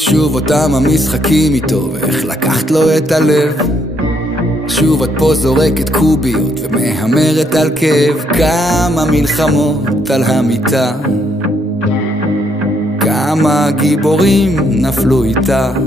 שוב אותם המשחקים איתו, ואיך לקחת לו את הלב. שוב את פה זורקת קוביות ומהמרת על כאב. כמה מלחמות על המיטה. כמה גיבורים נפלו איתך.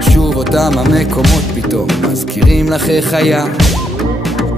שוב אותם המקומות פתאום מזכירים לך איך היה.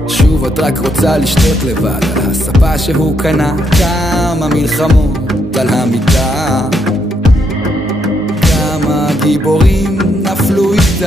שוב את רק רוצה לשתות לבד על הספה שהוא קנה. כמה מלחמות על המיטה גיבורים נפלו איתך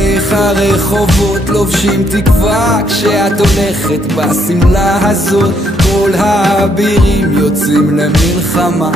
איך הרחובות לובשים תקווה כשאת הולכת בשמלה הזאת? כל האבירים יוצאים למלחמה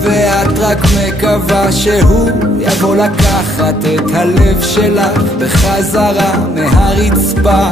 ואת רק מקווה שהוא יבוא לקחת את הלב שלך בחזרה מהרצפה.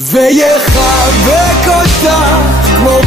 ויחבק אותך כמו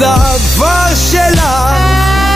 זה עבר שלך.